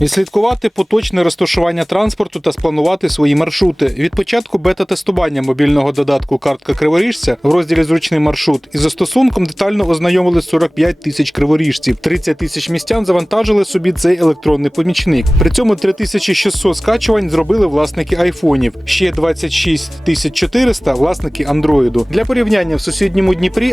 Відслідкувати поточне розташування транспорту та спланувати свої маршрути. Від початку бета-тестування мобільного додатку Картка Криворіжця в розділі Зручний маршрут із застосунком детально ознайомили 45 тисяч криворіжців. 30 тисяч містян завантажили собі цей електронний помічник. При цьому 3600 скачувань зробили власники айфонів. Ще 26 400 – власники андроїду. Для порівняння в сусідньому Дніпрі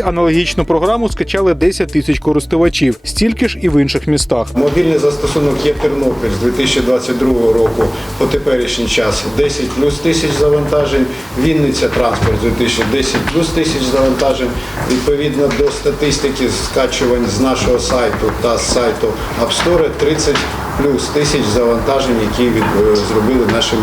аналогічну програму скачали 10 тисяч користувачів, стільки ж і в інших містах. Мобільний застосунок є Тернопіль з 2022 року по теперішній час 10 плюс тисяч завантажень. Вінниця транспорт з 2010 плюс тисяч завантажень. Відповідно до статистики скачувань з нашого сайту та з сайту App Store 30 плюс тисяч завантажень, які від, е, зробили наші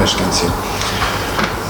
мешканці.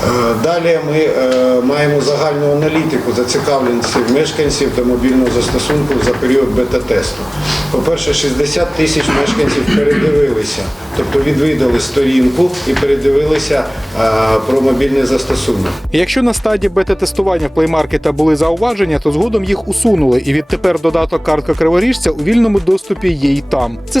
Е, Далі ми е, маємо загальну аналітику зацікавленості мешканців до мобільного застосунку за період бета-тесту. По-перше, 60 тисяч мешканців передивилися, тобто відвідали сторінку і передивилися е, про мобільний застосунок. Якщо на стадії бета-тестування в Market були зауваження, то згодом їх усунули, і відтепер додаток картка криворіжця у вільному доступі є й там. Це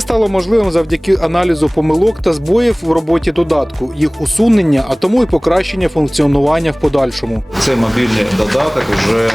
стало можливим завдяки аналізу помилок та збоїв в роботі додатку, їх усунення, а тому і покращення функціонування в подальшому. Цей мобільний додаток вже е,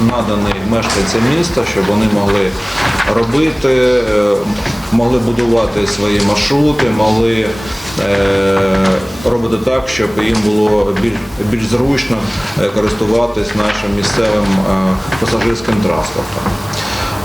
наданий мешканцям міста, щоб вони могли робити, е, могли будувати свої маршрути, могли е, робити так, щоб їм було більш, більш зручно користуватись нашим місцевим пасажирським транспортом.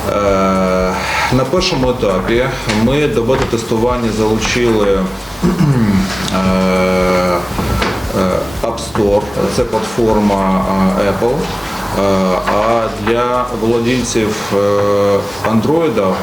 Е, На першому етапі ми до бета-тестування залучили е, е, App Store, це платформа Apple. А для володільців Android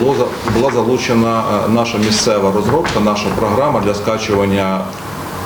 було була залучена наша місцева розробка, наша програма для скачування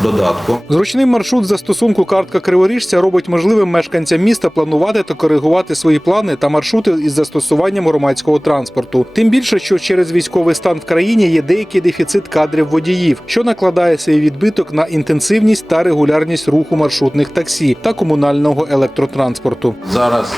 додатку. Зручний маршрут застосунку картка криворіжця робить можливим мешканцям міста планувати та коригувати свої плани та маршрути із застосуванням громадського транспорту. Тим більше, що через військовий стан в країні є деякий дефіцит кадрів водіїв, що накладає свій відбиток на інтенсивність та регулярність руху маршрутних таксі та комунального електротранспорту. Зараз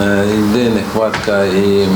е, йде нехватка і е,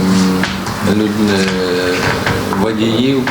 водіїв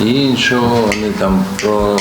і іншого. Вони там про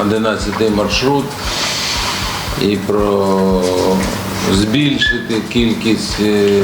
11 маршрут і про збільшити кількість е,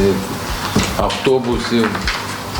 автобусів.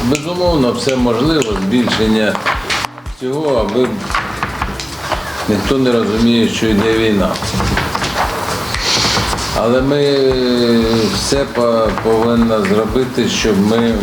Безумовно, все можливо, збільшення всього, аби ніхто не розуміє, що йде війна. Але ми е, все повинні зробити, щоб ми,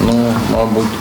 ну, мабуть,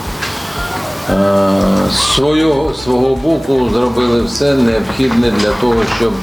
свого, свого боку зробили все необхідне для того, щоб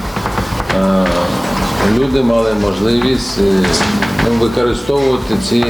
е, люди мали можливість е, використовувати ці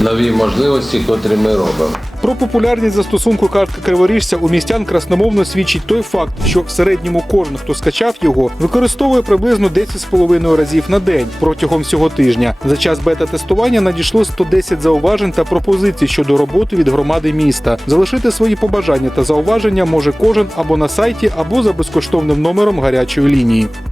нові можливості, котрі ми робимо. Про популярність застосунку картка криворіжця у містян красномовно свідчить той факт, що в середньому кожен, хто скачав його, використовує приблизно 10,5 разів на день протягом всього тижня. За час бета-тестування надійшло 110 зауважень та пропозицій щодо роботи від громади міста. Залишити свої побажання та зауваження може кожен або на сайті, або за безкоштовним номером гарячої лінії.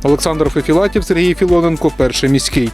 Олександр Фефілатів, Сергій Філоненко, перший міський.